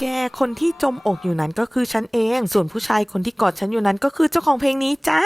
แกคนที่จมอกอยู่นั้นก็คือฉันเอง ส่วนผู้ชายคนที่กอดฉันอยู่นั้นก็คือเจ้าของเพลงนี้จ้า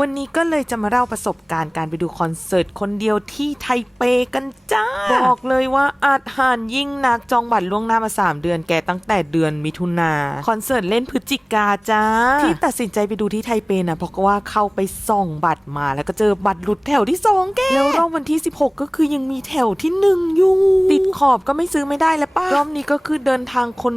วันนี้ก็เลยจะมาเล่าประสบการณ์การไปดูคอนเสิร์ตคนเดียวที่ไทเปกันจ้า บอกเลยว่าอาจหานยิ่งนักจองบัตรล่วงหน้ามา 3 เดือนแกตั้งแต่เดือนมิถุนาคอนเสิร์ตเล่นพฤศจิกาจ้า ที่ตัดสินใจไปดูที่ไทเปนะเพราะว่าเข้าไปส่องบัตรมาแล้วก็เจอบัตรหลุดแถวที่2แกแล้วรอบวันที่ 16 ก็คือยังมีแถวที่1อยู่ติดขอบก็ไม่ซื้อไม่ได้แล้วป้ารอบนี้ก็คือเดินทางคน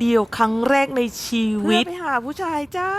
เดียวครั้งแรกในชีวิตไปหาผู้ชายจ้า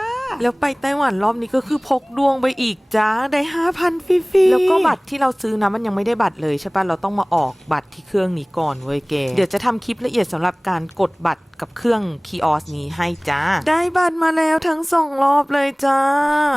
แล้วไปไต้หวันรอบนี้ก็คือพกดวงไปอีกจ้าได้ห้าพันฟรีๆแล้วก็บัตรที่เราซื้อนะมันยังไม่ได้บัตรเลยใช่ปะเราต้องมาออกบัตรที่เครื่องนี้ก่อนเว้ยแกเดี๋ยวจะทำคลิปละเอียดสำหรับการกดบัตรกับเครื่องคีออสนี้ให้จ้า ได้บัตรมาแล้วทั้งสองรอบเลยจ้า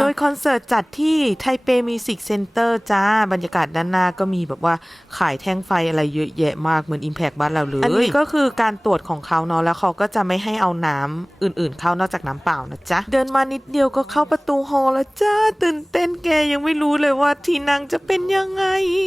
โดยคอนเสิร์ตจัดที่ไทเปมิวสิกเซ็นเตอร์จ้า บรรยากาศด้านหน้าก็มีแบบว่าขายแท่งไฟอะไรเยอะแยะมากเหมือน Impact บ้านเราเลย อันนี้ก็คือการตรวจของเขาเนาะแล้วเขาก็จะไม่ให้เอาน้ำอื่นๆ เข้านอกจากน้ำเปล่านะจ๊ะ เดินมานิดเดียวก็เข้าประตูฮอลล์แล้วจ้า ตื่นเต้นแกยังไม่รู้เลยว่าที่นั่งจะเป็นยังไง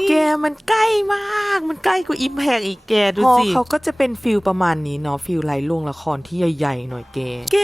แกมันใกล้มากมันใกล้กว่า Impact อีกแกดูสิเขาก็จะเป็นฟิลประมาณนี้เนาะฟิลไลล่วงละครที่ใหญ่ๆหน่อยแกแก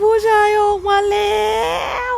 ผู้ชายออกมาแล้ว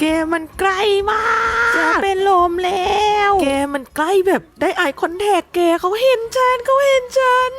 แกมันใกล้มาก จะเป็นลมแล้วแกมันใกล้แบบได้ไอคอนแทคแกเขาเห็นฉันเขาเห็นฉัน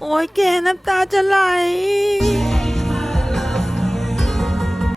โอ้ยแกน้ำตาจะไหล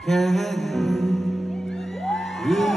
ก็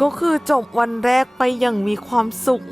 ก็คือจบวันแรกไปอย่างมีความสุข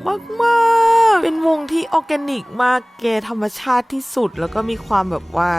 มากๆ เป็นวงที่ออร์แกนิกมากแกธรรมชาติที่สุด แล้วก็มีความแบบว่า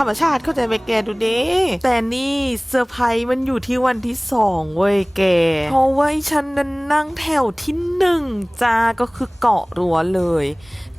รรมชาติเข้าใจไหมแกดูด้แต่นี่เซอร์ไพรส์มันอยู่ที่วันที่สองเว้ยแก เพราะว่าฉันนั้นนั่งแถวที่หนึ่งจ้าก็คือเกาะรั้วเลย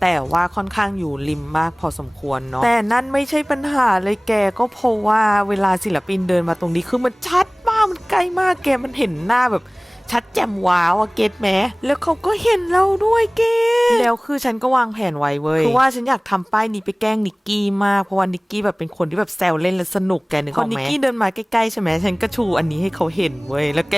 แต่ว่าค่อนข้างอยู่ริมมากพอสมควรเนาะแต่นั่นไม่ใช่ปัญหาเลยแกก็เพราะว่าเวลาศิลปินเดินมาตรงนี้คือมันชัดมากมันใกล้มากแกมันเห็นหน้าแบบ ชัดแจ่มว้าวอะเก็ตแมแล้วเขาก็เห็นเราด้วยเกตแล้วคือฉันก็วางแผนไว้เว้ยเพราะว่าฉันอยากทำป้ายนี้ไปแกล้งนิกกี้มากเพราะว่านิกกี้แบบเป็นคนที่แบบแซวเล่นและสนุกแกนึกออกไหมพอนิกกี้เดินมาใกล้ๆใช่ไหมฉันก็ชูอันนี้ให้เขาเห็นเว้ยแล้วแก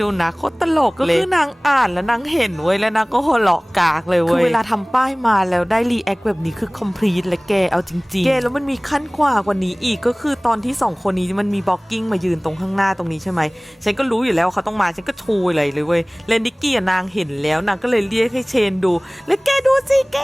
ดูนะโคตรตลกเลยก็คือนางอ่านแล้วนางเห็นเว้ยแล้วนางก็หัวเราะกากเลยเว้ยคือเวลาทำป้ายมาแล้วได้รีแอคแบบนี้คือคอมพลีทและแกเอาจริงๆแกแล้วมันมีขั้นกว่ากว่านี้อีกก็คือตอนที่สองคนนี้มันมีบล็อกกิ้งมายืนตรงข้างหน้าตรงนี้ใช่ไหมฉันก็รู้อยู่แล้วว่าเขาต้องมาฉันก็ชูเลยเลยเว้ยเลนนิกกี้นางเห็นแล้วนางก็เลยเรียกให้เชนดู แล้วแกดูสิแก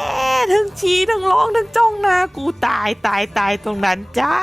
ทั้งชี้ทั้งร้องทั้งจ้องนากูตายตายตายตรงนั้นจ้า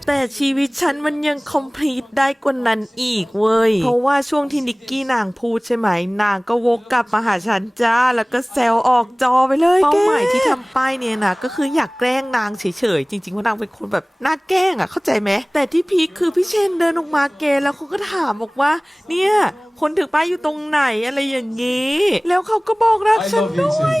แต่ชีวิตฉันมันยังคอมพลีทได้กว่านั้นอีกเว้ย เพราะว่าช่วงที่นิกกี้นางพูดใช่ไหม นางก็วกกลับมาหาฉันจ้า แล้วก็แซวออกจอไปเลยเป้าหมายที่ทำป้ายเนี่ยนะก็คืออยากแกล้งนางเฉยๆ จริงๆว่านางเป็นคนแบบน่าแกล้งอะเข้าใจไหม แต่ที่พีคคือพี่เชนเดินออกมาเกแล้วเขาก็ถามบอกว่า เนี่ยคนถือป้ายอยู่ตรงไหนอะไรอย่างนี้ แล้วเขาก็บอกรัก I ฉัน love you ด้วย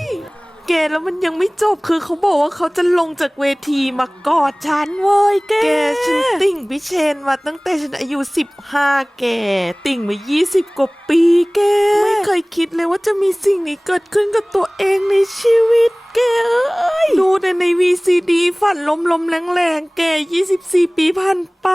too. แกแล้วมันยังไม่จบคือเขาบอกว่าเขาจะลงจากเวทีมากอดฉันเว้ยแกแกฉันติ่งพี่เชนมาตั้งแต่ฉันอายุ 15 แก ติ่งมา 20 กว่าปีแก ไม่เคยคิดเลยว่าจะมีสิ่งนี้เกิดขึ้นกับตัวเองในชีวิตแกเอ้ยดูแต่ใน VCD ฝันลมลมๆแรงๆแก 24 ปีผ่านไป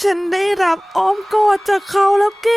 ฉันได้รับอ้อมกอดจากเขาแล้วแก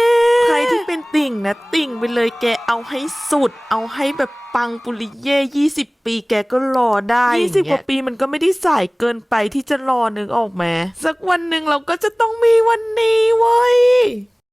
ใครที่เป็นติ่งนะ ติ่งไปเลยแกเอาให้สุด เอาให้แบบ ปังปุริเย่20ปีแกก็รอได้20กว่าปีมันก็ไม่ได้สายเกินไปที่จะรอนึกออกไหมสักวันหนึ่งเราก็จะต้องมีวันนี้เว้ย